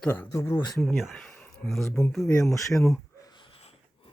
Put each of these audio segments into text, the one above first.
Так, доброго всім дня. Розбомбив я машину.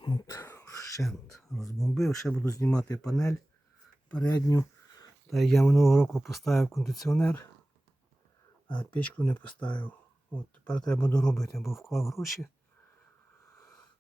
От, вщент. Розбомбив, ще буду знімати панель передню. Та я минулого року поставив кондиціонер, а печку не поставив. От, тепер треба доробити, бо вклав гроші.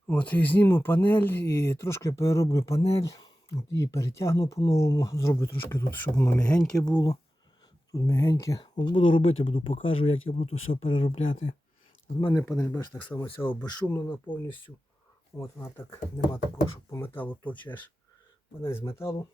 От, і зніму панель і трошки перероблю панель. От, її перетягну по-новому. Зроблю трошки тут, щоб воно м'ягеньке було. Тут м'ягеньке. От буду робити, буду покажу, як я буду все переробляти. В мене панель, бачиш, так само ця безшумлена повністю. От вона так, нема такого, що по металу точиш. Панель з металу.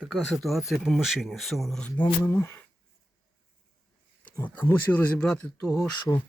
Така ситуація по машині. Все воно розбомблено. От, а мусив розібрати того, що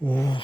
о,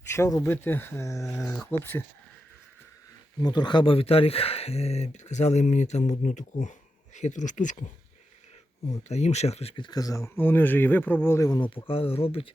почав робити е, хлопці моторхаба Віталік. Е, підказали мені там одну таку хитру штучку. От, а їм ще хтось підказав. Ну, вони вже її випробували, воно поки робить.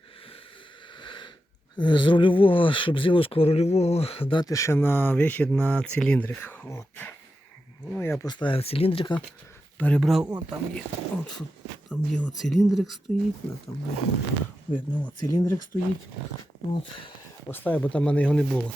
З рульового, щоб з зіловського рульового дати ще на вихід на циліндрик. От. Ну, я поставив циліндрика, перебрав, о, там є, от, там є от циліндрик стоїть, ну, там видно, видно от, циліндрик стоїть. От. Поставив, бо там в мене його не було.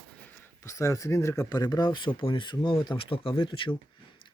Поставив циліндрика, перебрав, все повністю нове, там штока виточив,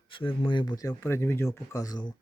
все як має бути. Я в передньому відео показував.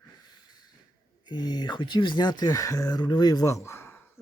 І хотів зняти е, рульовий вал.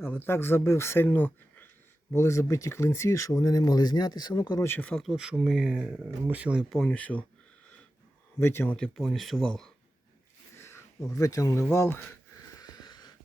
Але так забив сильно, були забиті клинці, що вони не могли знятися. Ну, коротше, факт от, що ми мусили повністю витягнути повністю вал. Витягнули вал.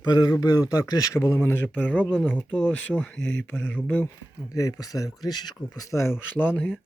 Переробив, так, кришка була в мене вже перероблена, готова все. Я її переробив. От, я її поставив кришечку, поставив шланги.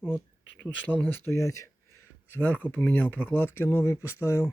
От тут шланги стоять. Зверху поміняв прокладки нові поставив.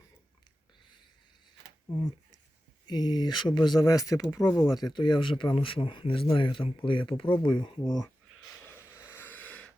І щоб завести попробувати, то я вже певно, що не знаю там, коли я попробую, бо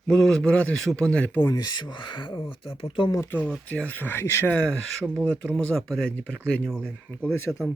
буду розбирати всю панель повністю. От, а потім от, от я і ще щоб були тормоза передні приклинювали. Колись я там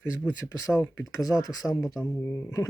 в Фейсбуці писав, підказав так само, там,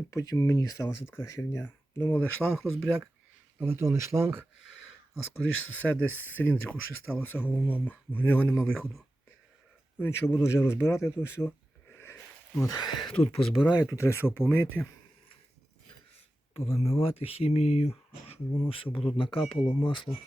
потім мені сталася така херня. Думали, шланг розбряк, але то не шланг, а скоріше все десь циліндрику ще сталося головному, в нього нема виходу. Ну нічого, буду вже розбирати то все. От, тут позбираю, тут треба все помити, повимивати хімією, щоб воно все було накапало масло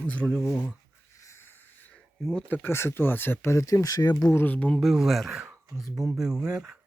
з рульового. І от така ситуація. Перед тим, що я був розбомбив верх. Розбомбив верх,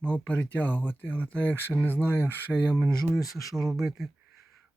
мав перетягувати, але так як ще не знаю, ще я менжуюся, що робити,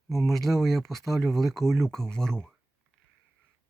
бо можливо я поставлю великого люка в вару.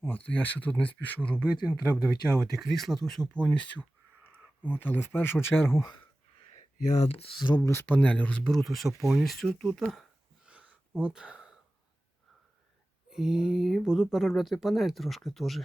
От, я ще тут не спішу робити, треба буде витягувати крісла то все повністю. От, але в першу чергу я зроблю з панелі, розберу то все повністю тут. От. І буду переробляти панель трошки теж.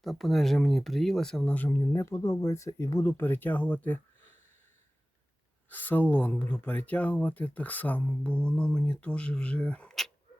Та панель вже мені приїлася, вона вже мені не подобається. І буду перетягувати салон, буду перетягувати так само, бо воно мені теж вже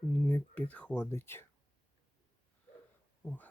не підходить.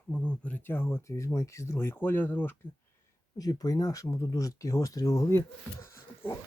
Буду перетягувати, візьму якийсь другий колір трошки. Чи по-інакшому, тут дуже такі гострі угли.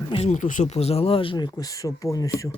Візьму тут все позалажу, якось все повністю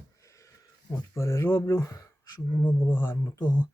от перероблю, щоб воно було гарно. Того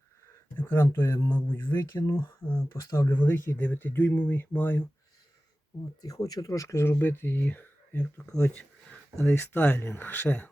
екран то я, мабуть, викину, е, поставлю великий 9-дюймовий маю. От, і хочу трошки зробити її, як то кажуть, рейстайлінг. Ще.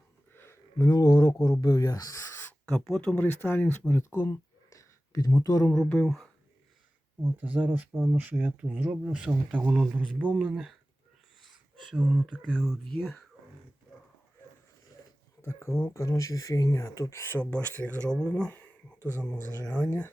Минулого року робив я з капотом рейстайлінг, з передком, під мотором робив. От, а зараз певно, що я тут зроблю. Все так воно розбомлене. Все воно таке от є. Так, о, коротше, фігня. Тут все, бачите, як зроблено. Тут замок зажигання.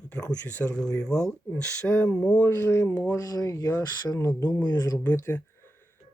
Тут прикручується рульовий вал. І ще може, може, я ще надумаю зробити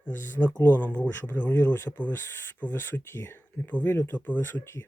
з наклоном руль, щоб регулювався по, вис... по висоті. Не по виліту, а по висоті.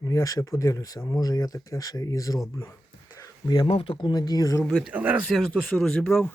Ну, я ще подивлюся, а може я таке ще і зроблю. Я мав таку надію зробити, але раз я вже то все розібрав.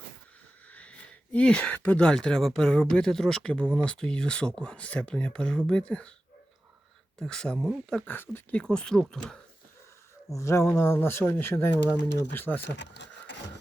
І педаль треба переробити трошки, бо вона стоїть високо. Сцеплення переробити. Так само. Ну так, такий конструктор. Вже вона на сьогоднішній день вона мені обійшлася.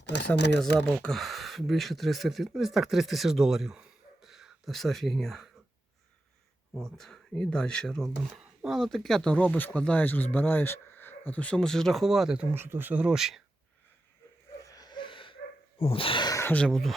Та вся моя забавка більше 300 тисяч, десь так 30 тисяч доларів. Та вся фігня. От. І далі робимо. Ну, але таке то робиш, складаєш, розбираєш. А то все мусиш рахувати, тому що то все гроші. От, вже буду,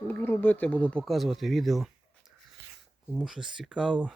буду робити, буду показувати відео. Кому щось цікаво.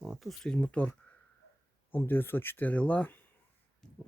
О, тут стоїть мотор ОМ904 ла.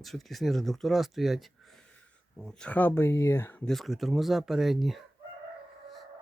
Швидкісні редуктора стоять. От, хаби є, дискові тормоза передні.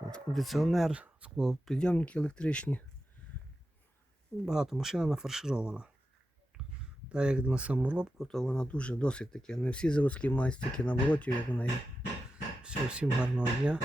От, кондиціонер, склопідйомники електричні. Багато машина нафарширована. Та як на саморобку, то вона дуже досить таке. Не всі заводські мають такі наворотів, як в неї. Все, всім гарного дня.